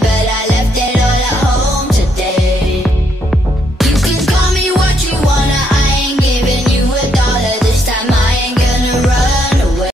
but I left